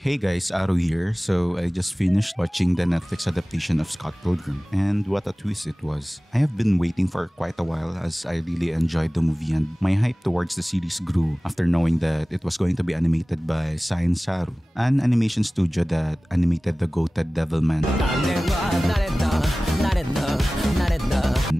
Hey guys, Arue here. So I just finished watching the Netflix adaptation of Scott Pilgrim, and what a twist it was. I have been waiting for quite a while as I really enjoyed the movie and my hype towards the series grew after knowing that it was going to be animated by Science Saru, an animation studio that animated the goated Devilman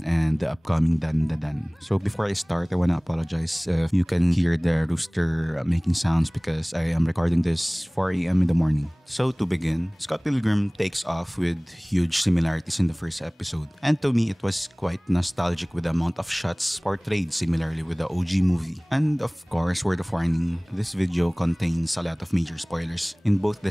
and the upcoming Dan Da Dan. So before I start, I want to apologize if you can hear the rooster uh, making sounds because I am recording this 4 a.m. in the morning. So to begin, Scott Pilgrim takes off with huge similarities in the first episode. And to me, it was quite nostalgic with the amount of shots portrayed similarly with the OG movie. And of course, word of warning, this video contains a lot of major spoilers in both the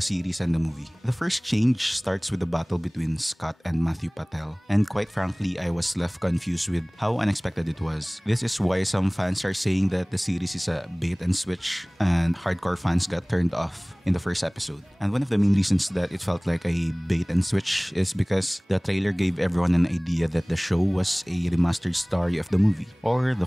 series and the movie. The first change starts with the battle between Scott and Matthew Patel. And quite frankly, I was left confused with how unexpected it was. This is why some fans are saying that the series is a bait and switch and hardcore fans got turned off in the first episode. And one of the main reasons that it felt like a bait and switch is because the trailer gave everyone an idea that the show was a remastered story of the movie or the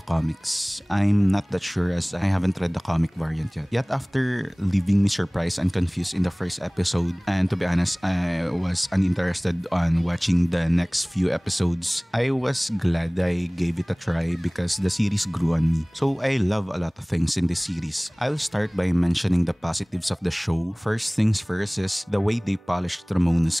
comics. I'm not that sure as I haven't read the comic variant yet. Yet after leaving me surprised and confused in the first episode, and to be honest, I was uninterested on watching the next few episodes, I was glad I gave it a try because the series grew on me. So I love a lot of things in this series. I'll start by mentioning the positives of the show. First things first is the way they polished Ramona's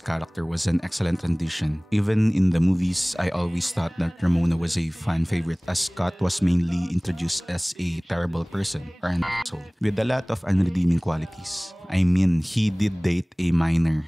character was an excellent rendition. Even in the movies, I always thought that Ramona was a fan favorite as Scott was mainly introduced as a terrible person or an asshole with a lot of unredeeming qualities. I mean, he did date a minor.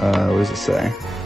Uh, what does it say?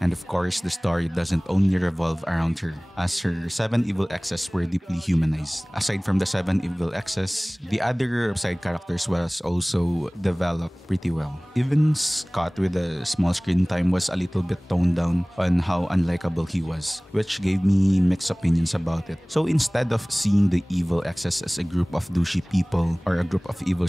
And of course, the story doesn't only revolve around her, as her seven evil exes were deeply humanized. Aside from the seven evil exes, the other side characters was also developed pretty well. Even Scott with a small screen time was a little bit toned down on how unlikable he was, which gave me mixed opinions about it. So instead of seeing the evil exes as a group of douchey people or a group of evil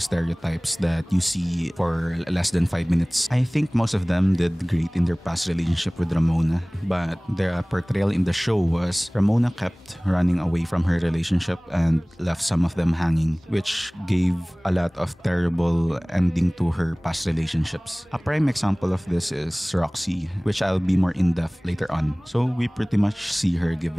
stereotypes that you see for less than 5 minutes, I think most of them did great in their past relationship with Ramona, but the portrayal in the show was Ramona kept running away from her relationship and left some of them hanging, which gave a lot of terrible ending to her past relationships. A prime example of this is Roxy, which I'll be more in depth later on. So we pretty much see her give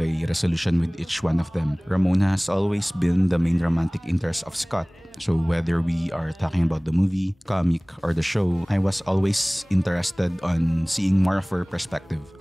a resolution with each one of them. Ramona has always been the main romantic interest of Scott, so whether we are talking about the movie, comic, or the show, I was always interested on seeing more of her perspective.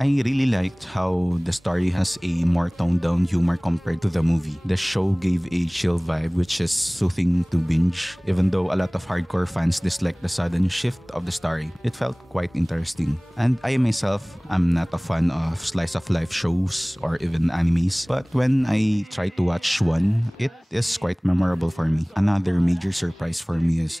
I really liked how the story has a more toned down humor compared to the movie. The show gave a chill vibe which is soothing to binge. Even though a lot of hardcore fans dislike the sudden shift of the story, it felt quite interesting. And I myself, am not a fan of slice of life shows or even animes, but when I try to watch one, it is quite memorable for me. Another major surprise for me is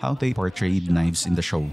how they portrayed knives in the show.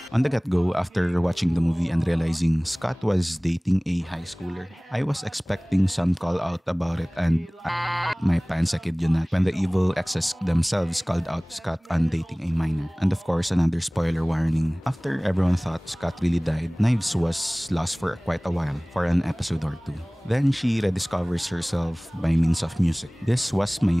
On the get-go, after watching the movie and realizing Scott was dating a high schooler, I was expecting some call out about it and uh, my pants, I kid you not, when the evil exes themselves called out Scott on dating a minor. And of course, another spoiler warning. After everyone thought Scott really died, Knives was lost for quite a while, for an episode or two. Then she rediscovers herself by means of music. This was my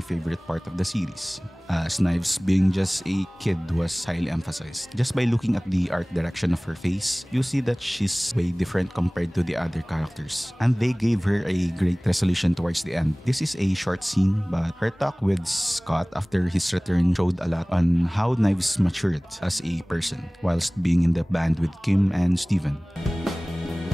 favorite part of the series, uh, as Knives being just a kid was highly emphasized. Just by looking at the art direction of her face, you see that she's way different compared to the other characters. And they gave her a great resolution towards the end. This is a short scene, but her talk with Scott after his return showed a lot on how Knives matured as a person whilst being in the band with Kim and Steven.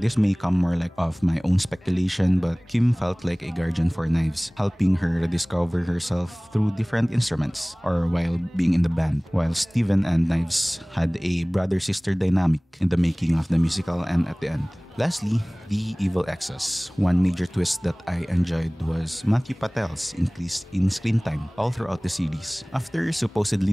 This may come more like of my own speculation, but Kim felt like a guardian for Knives, helping her rediscover herself through different instruments or while being in the band, while Steven and Knives had a brother-sister dynamic in the making of the musical and at the end. Lastly, the evil exes. One major twist that I enjoyed was Matthew Patel's increase in screen time all throughout the series. After supposedly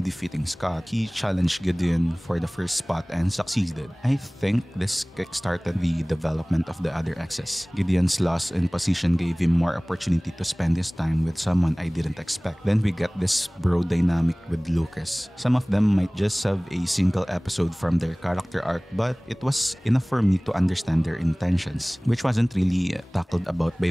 defeating Scott, he challenged Gideon for the first spot and succeeded. I think this kickstarted the development of the other exes. Gideon's loss in position gave him more opportunity to spend his time with someone I didn't expect. Then we get this bro dynamic with Lucas. Some of them might just have a single episode from their character arc, but it was enough for me to understand their intentions, which wasn't really uh, tackled about by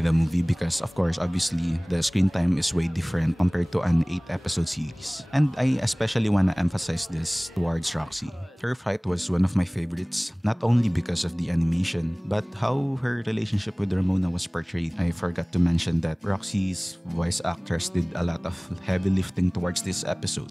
the movie because, of course, obviously, the screen time is way different compared to an 8 episode series. And I especially want to emphasize this towards Roxy. Her fight was one of my favorites, not only because of the animation, but how her relationship with Ramona was portrayed. I forgot to mention that Roxy's voice actress did a lot of heavy lifting towards this episode.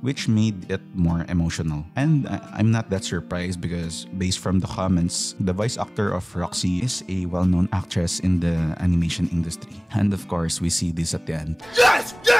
Which made it more emotional. And I'm not that surprised because based from the comments, the voice actor of Roxy is a well-known actress in the animation industry. And of course, we see this at the end. Yes! Yes!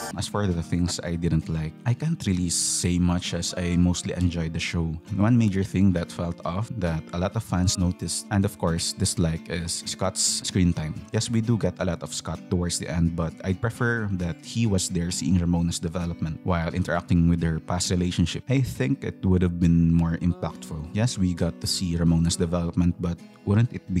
As for the things I didn't like, I can't really say much as I mostly enjoyed the show. One major thing that felt off that a lot of fans noticed and of course dislike is Scott's screen time. Yes, we do get a lot of Scott towards the end, but I'd prefer that he was there seeing Ramona's development while interacting with their past relationship. I think it would have been more impactful. Yes, we got to see Ramona's development, but wouldn't it be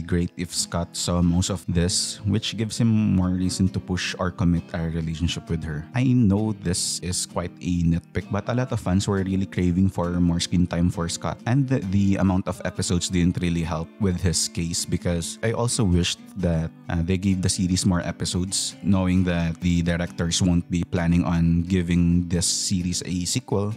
great if Scott saw most of this, which gives him more reason to push or commit a relationship with her? I know this is quite a nitpick, but a lot of fans were really craving for more screen time for Scott, and the, the amount of episodes didn't really help with his case because I also wished that uh, they gave the series more episodes, knowing that the directors won't be planning on giving this series a sequel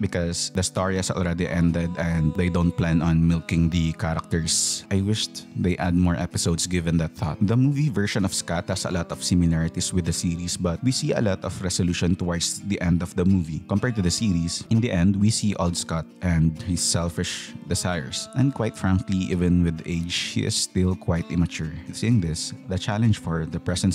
because the story has already ended and they don't plan on milking the characters. I wished they add more episodes given that thought. The movie version of Scott has a lot of similarities with the series, but we see a lot of resolution towards the end of the movie. Compared to the series, in the end, we see old Scott and his selfish desires. And quite frankly, even with age, he is still quite immature. Seeing this, the challenge for the present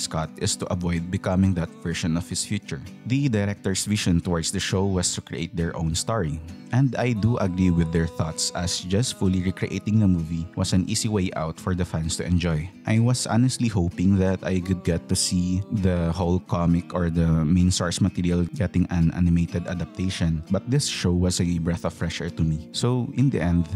Scott is to avoid becoming that version of his future. The director's vision towards the show was to create their own story. And I do agree with their thoughts as just fully recreating the movie was an easy way out for the fans to enjoy. I was honestly hoping that I could get to see the whole comic or the main source material getting an animated adaptation, but this show was a breath of fresh air to me. So in the end,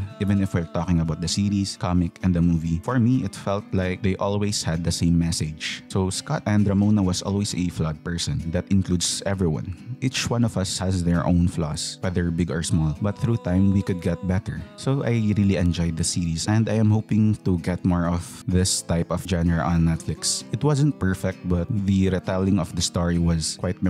even if we're talking about the series, comic, and the movie, for me it felt like they always had the same message. So Scott and Ramona was always a flawed person. That includes everyone. Each one of us has their own flaws, whether big or small, but through time we could get better. So I really enjoyed the series and I am hoping to get more of this type of genre on Netflix. It wasn't perfect, but the retelling of the story was quite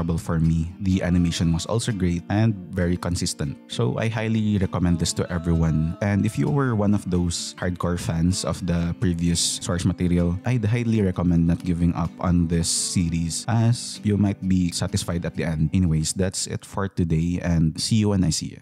memorable for me. The animation was also great and very consistent. So I highly recommend this to everyone. And if you were one of those hardcore fans of the previous source material, I'd highly recommend not giving up on this series as you might be satisfied at the end. Anyways, that's it for today and see you when I see you.